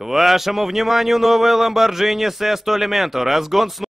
К вашему вниманию новая Lamborghini Sesto Elemento. Разгон с